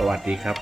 สวัสดีครับ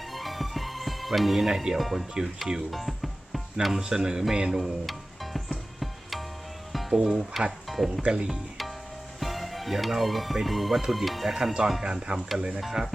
วันนี้นายเดี่ยวคนคิวๆนำเสนอเมนู ปูผัดผงกะหรี่ เดี๋ยวเราไปดูวัตถุดิบและขั้นตอนการทำกันเลยนะครับ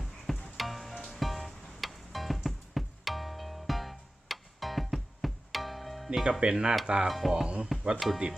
นี่ก็เป็นหน้าตาของวัตถุดิบ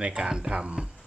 ในการทำ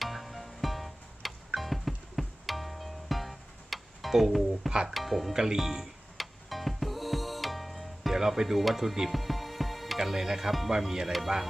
ปูผัดผงกะหรี่ เดี๋ยวเราไปดูวัตถุดิบกันเลยนะครับว่ามีอะไรบ้าง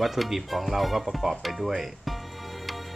วัตถุดิบของเราก็ประกอบไปด้วย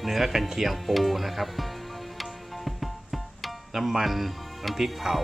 เนื้อกันเชียงปูนะครับ น้ำมันน้ำพริกเผา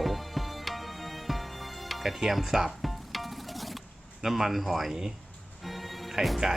กระเทียมสับ น้ำมันหอย ไข่ไก่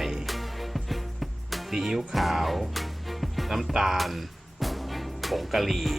ซีอิ๊วขาว น้ำตาล ผงกะหรี่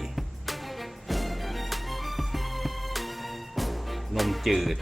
นมจืด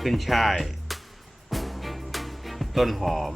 ขึ้นช่าย ต้นหอม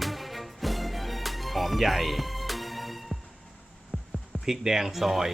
หอมใหญ่ พริกแดงซอย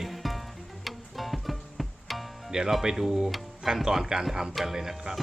เดี๋ยวเราไปดูขั้นตอนการทำกันเลยนะครับ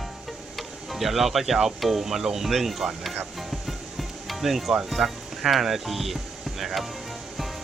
เดี๋ยวเราก็จะเอาปูมาลงนึ่งก่อนนะครับ นึ่งก่อนสัก 5 นาทีนะครับ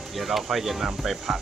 เดี๋ยวเราค่อยจะนำไปผัด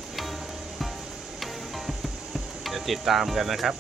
เดี๋ยวติดตามกันนะครับ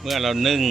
เมื่อเรานึ่ง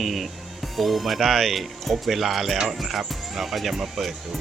ปูมาได้ครบเวลาแล้วนะครับ เราก็จะมาเปิดดู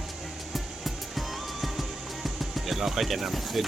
เดี๋ยวเราก็จะนำขึ้น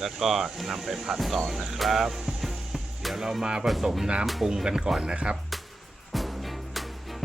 แล้วก็นำไปผัดต่อนะครับ เดี๋ยวเรามาผสมน้ำปรุงกันก่อนนะครับ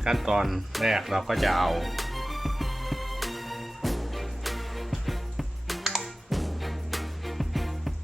ขั้นตอนแรกเราก็จะเอา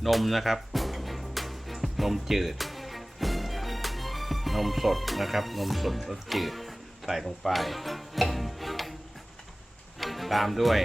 นมนะครับ นมจืด นมสดนะครับ นมสดรสจืดใส่ลงไป ตามด้วย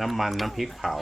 น้ำมันน้ำพริกเผา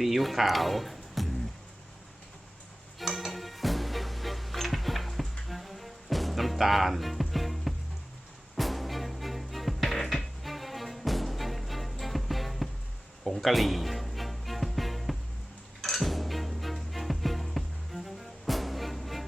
ซีอิ๊วขาว น้ำตาล ผงกะหรี่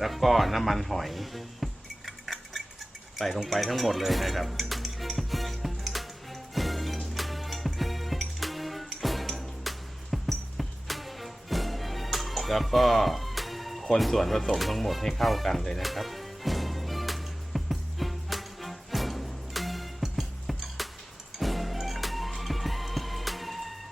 แล้วก็น้ำมันหอย ใส่ลงไปทั้งหมดเลยนะครับ แล้วก็คนส่วนผสมทั้งหมดให้เข้ากันเลยนะครับ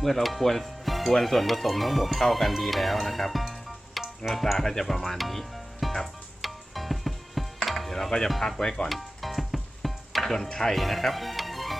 เมื่อเราควรควรส่วนผสมทั้งหมดเข้ากันดีแล้วนะครับหน้าตาก็จะประมาณนี้นะครับ เดี๋ยวเราก็จะพักไว้ก่อน ส่วนไข่นะครับ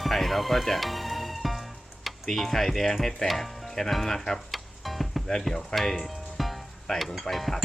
ไข่เราก็จะตีไข่แดงให้แตกแค่นั้นนะครับ แล้วเดี๋ยวค่อยใส่ลงไปผัด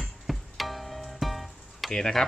โอเคนะครับ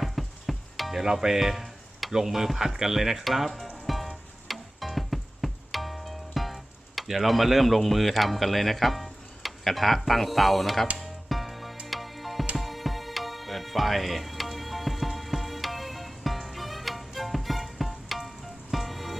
เดี๋ยวเราไปลงมือผัดกันเลยนะครับ เดี๋ยวเรามาเริ่มลงมือทำกันเลยนะครับ กระทะตั้งเตานะครับ เปิดไฟ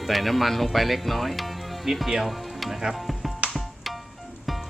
ใส่น้ำมันลงไปเล็กน้อย นิดเดียวนะครับ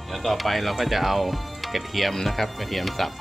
แล้วต่อไปเราก็จะเอากระเทียมนะครับ กระเทียมสับ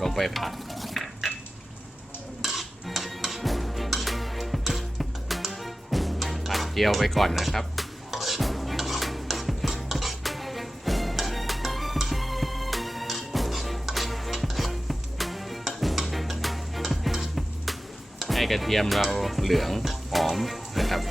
ลงไปผัดผัดเจียวไปก่อนนะครับให้กระเทียมเราเหลืองหอมนะครับ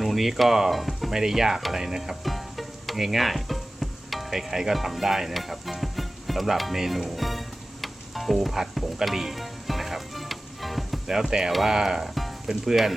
นูนี้ก็ไม่ได้ยากอะไรนะครับ ง่ายๆ ใครๆก็ทำได้นะครับสำหรับเมนูปูผัดผงกะหรี่นะครับ แล้วแต่ว่าเพื่อน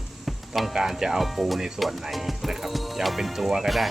ๆต้องการจะเอาปูในส่วนไหนนะครับจะเอาเป็นตัวก็ได้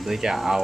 หรือจะเอา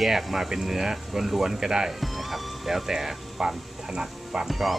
แยกมาเป็นเนื้อล้วนๆก็ได้นะครับ แล้วแต่ความถนัดความชอบ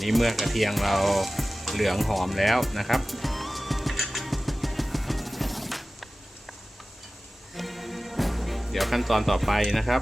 นี่เมื่อกระเทียมเราเหลืองหอมแล้วนะครับเดี๋ยวขั้นตอนต่อไปนะครับ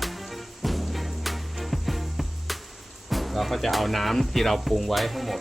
เราก็จะเอาน้ำที่เราปรุงไว้ทั้งหมด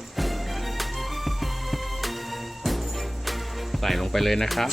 ใส่ลงไปเลยนะครับ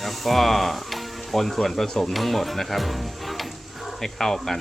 แล้วก็ คนส่วนผสมทั้งหมดนะครับ ให้เข้ากัน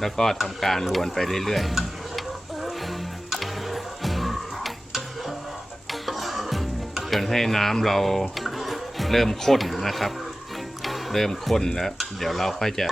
แล้วก็ทำการรวนไปเรื่อยๆจนให้น้ำเราเริ่มข้นนะครับ เริ่มข้นแล้ว เดี๋ยวเราค่อยจะ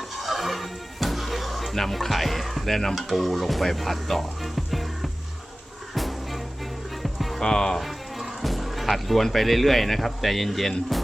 นำไข่และนำปูลงไปผัดต่อ ก็ผัดรวนไปเรื่อยๆนะครับ แต่เย็นๆ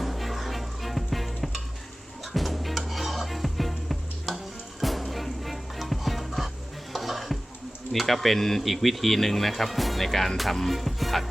นี่ก็เป็นอีกวิธีหนึ่งนะครับในการทำผัด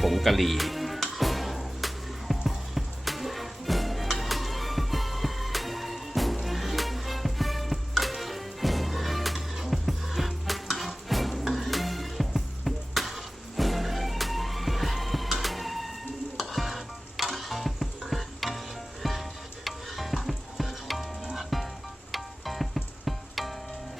ผงกะหรี่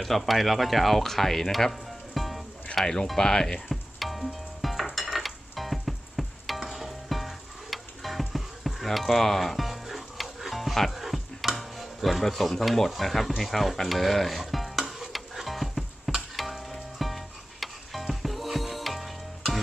ดี๋ยวต่อไปเราก็จะเอาไข่นะครับ ไข่ลงไป แล้วก็ผัดส่วนผสมทั้งหมดนะครับให้เข้ากันเลย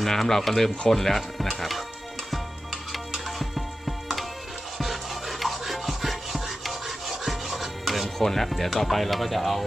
น้ำเราก็เริ่มข้นแล้วนะครับ เริ่มข้นแล้ว เดี๋ยวต่อไปเราก็จะเอา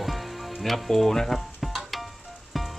เนื้อปูนะครับ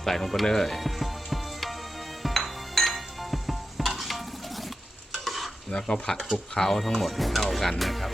ใส่ลงไปเลยแล้วก็ผัดคลุกเคล้าทั้งหมดให้เข้ากันนะครับ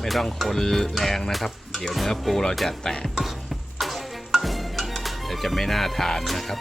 ไม่ต้องคนแรงนะครับ เดี๋ยวเนื้อปูเราจะแตกเดี๋ยวจะไม่น่าทานนะครับ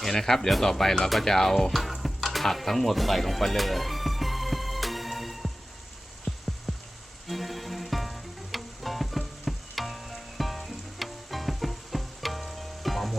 เห็นนะครับ เดี๋ยวต่อไปเราก็จะเอาผักทั้งหมดใส่ลงไปเลย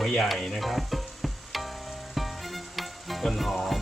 หัวใหญ่นะครับ ต้นหอม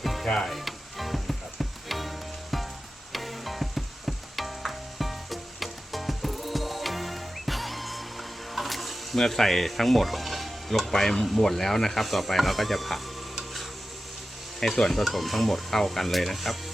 พริกไก่นะครับเมื่อใส่ทั้งหมดลงไปหมดแล้วนะครับ ต่อไปเราก็จะผัดให้ส่วนผสมทั้งหมดเข้ากันเลยนะครับ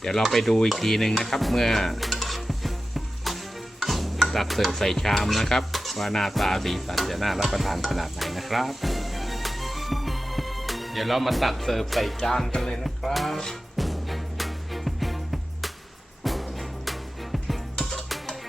เดี๋ยวเราไปดูอีกทีหนึ่งนะครับเมื่อตักเสิร์ฟใส่ชามนะครับ ว่าหน้าตาสีสันจะน่ารับประทานขนาดไหนนะครับ เดี๋ยวเรามาตักเสิร์ฟใส่จานกันเลยนะครับ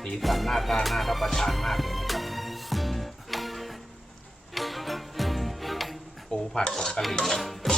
สีสันหน้าตาน่ารับประทานมากเลยนะครับปูผัดผงกะหรี่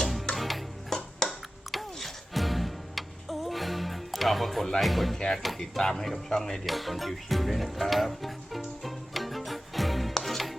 ชอบก็กดไลค์กดแชร์กดติดตามให้กับช่องในเดี่ยวคนชิวๆด้วยนะครับ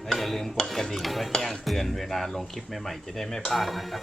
และอย่าลืมกดกระดิ่งเพื่อแจ้งเตือนเวลาลงคลิปใหม่ๆ จะได้ไม่พลาดนะครับ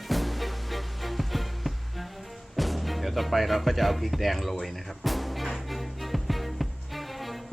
เดี๋ยวต่อไปเราก็จะเอาพริกแดงโรยนะครับ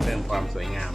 เพิ่มความสวยงาม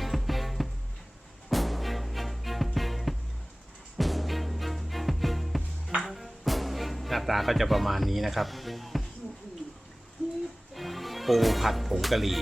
หน้าตาก็จะประมาณนี้นะครับ ปูผัดผงกะหรี่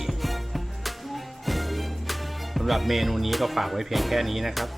สำหรับเมนูนี้ก็ฝากไว้เพียงแค่นี้นะครับ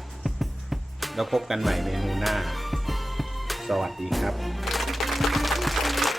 แล้วพบกันใหม่เมนูหน้า สวัสดีครับ